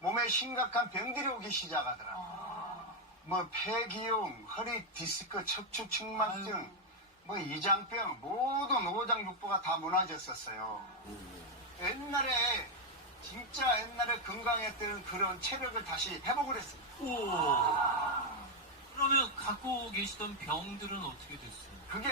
몸에 심각한 병들이 오기 시작하더라고요. 뭐 폐기용, 허리 디스크, 척추 측만증, 뭐 이장병, 모든 오장육부가 다 무너졌었어요. 옛날에 진짜 옛날에 건강했던 그런 체력을 다시 회복을 했습니다. 오. 그러면 갖고 계시던 병들은 어떻게 됐어요? 그게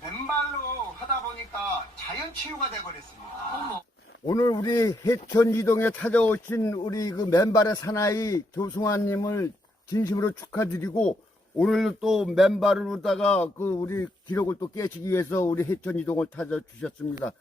맨발로 하다 보니까 자연 치유가 돼버렸습니다. 어머. 오늘 우리 해천지동에 찾아오신 우리 그 맨발의 사나이 조승환님을 진심으로 축하드리고 오늘 또 맨발로다가 그 우리 기록을 또 깨시기 위해서 우리 해천지동을 찾아주셨습니다.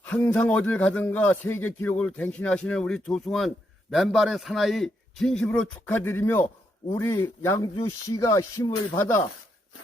항상 어딜 가든가 세계 기록을 갱신하시는 우리 조승환 맨발의 사나이 진심으로 축하드리며 우리 양주시가 힘을 받아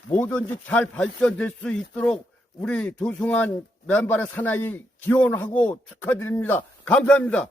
뭐든지 잘 발전될 수 있도록 우리 조승환 맨발의 사나이 기원하고 축하드립니다. 감사합니다.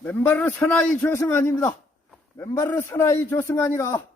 맨발의 사나이 조승환입니다. 맨발의 사나이 조승환이가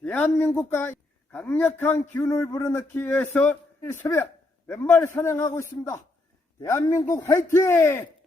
대한민국과 강력한 기운을 불어넣기 위해서 새벽 맨발 사냥하고 있습니다. 대한민국 화이팅!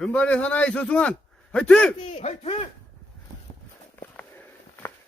왼발의 사나이 조승환 화이팅! 화이팅!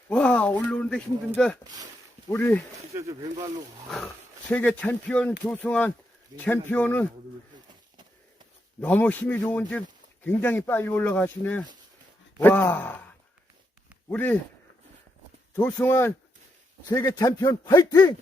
와 올라오는데 힘든데 우리 진짜 저 왼발로 세계 챔피언 조승환 챔피언은 너무 힘이 좋은지 굉장히 빨리 올라가시네 와 우리 조승환 세계 챔피언 화이팅!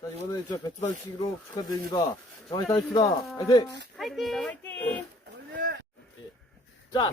자 이번에 저 베트남식으로 축하드립니다 자 화이팅 합시다 화이팅 화이팅! 자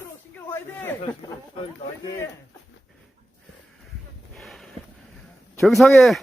정상에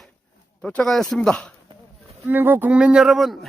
도착하였습니다. 대한민국 국민 여러분,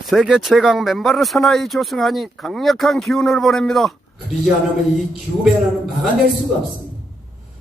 세계 최강 맨발의 사나이 조승환이 강력한 기운을 보냅니다. 그러지 않으면 이 기후변화는 막아낼 수가 없습니다.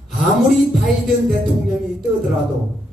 아무리 바이든 대통령이 뜨더라도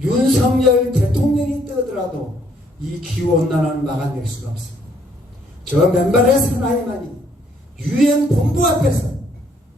윤석열 대통령이 뜨더라도 이 기후온난화는 막아낼 수가 없습니다. 저 맨발의 사나이만이 유엔 본부 앞에서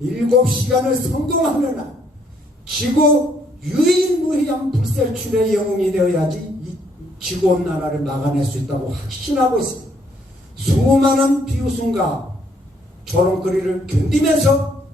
7시간을 성공하느라 지구 유일무이한 불세출의 영웅이 되어야지 이 지구온난화를 막아낼 수 있다고 확신하고 있습니다. 수많은 비웃음과 조롱거리를 견디면서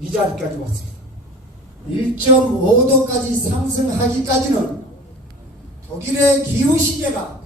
이 자리까지 왔습니다. 1.5도까지 상승하기까지는 독일의 기후 시계가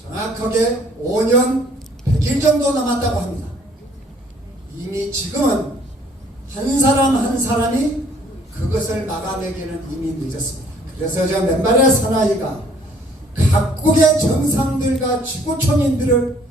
정확하게 5년 100일 정도 남았다고 합니다. 이미 지금은 한 사람 한 사람이 그것을 막아내기는 이미 늦었습니다. 그래서 저 맨발의 사나이가 각국의 정상들과 지구촌민들을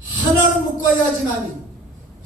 하나로 묶어야지만이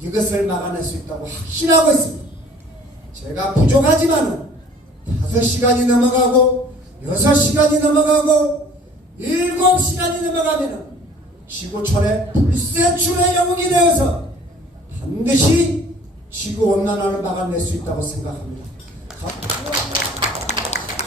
이것을 막아낼 수 있다고 확신하고 있습니다. 제가 부족하지만은 5시간이 넘어가고 6시간이 넘어가고 7시간이 넘어가면은 지구촌의 불세출의 영웅이 되어서 반드시 지구온난화를 막아낼 수 있다고 생각합니다.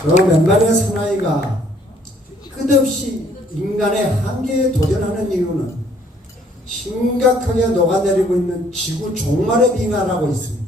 저 맨발의 사나이가 끝없이 인간의 한계에 도전하는 이유는 심각하게 녹아내리고 있는 지구 종말의 빙하라고 있습니다.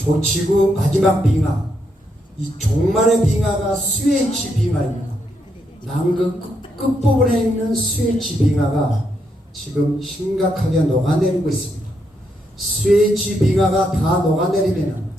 조, 지구 마지막 빙하. 이 종말의 빙하가 스웨이치 빙하입니다. 남극 끝, 끝부분에 있는 스웨이치 빙하가 지금 심각하게 녹아내리고 있습니다. 스웨이치 빙하가 다 녹아내리면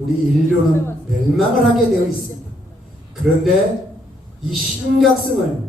우리 인류는 멸망을 하게 되어 있습니다. 그런데 이 심각성을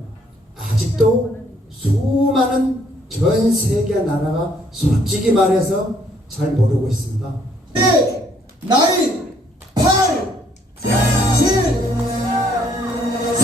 아직도 수많은 전 세계 나라가 솔직히 말해서 잘 모르고 있습니다. 1, 9, 8, 7, 3, 2,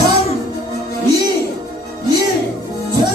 1, 0!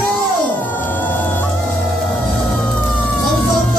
감사합니다.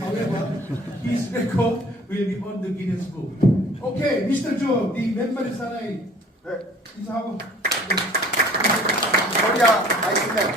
However, his record will be on the Guinness Book. Okay, Mr. Joe, the member is. Is how 코리아 아이스맨,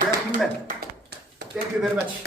대품맨, 땡큐 베리 마치.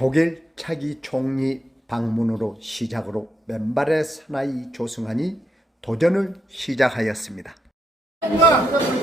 독일 차기 총리 방문으로 시작으로 맨발의 사나이 조승환이 도전을 시작하였습니다.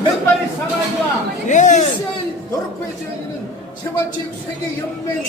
맨발의 사나이와 이스라엘 도르프에서 열리는 세관체육 세계 연맹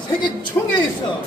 세계 총회에서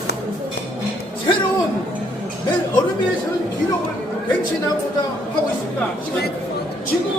새로운 맨 얼음에서는 기록을 갱신하고자 하고 있습니다. 지금 지구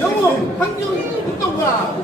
영웅 환경 운동가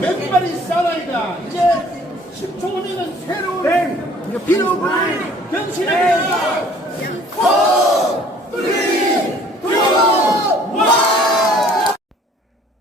맨발이 사나이가 이제 10초 후에는 새로운 기록을 갱신합니다.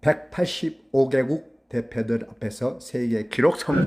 185개국 대표들 앞에서 세계 기록 선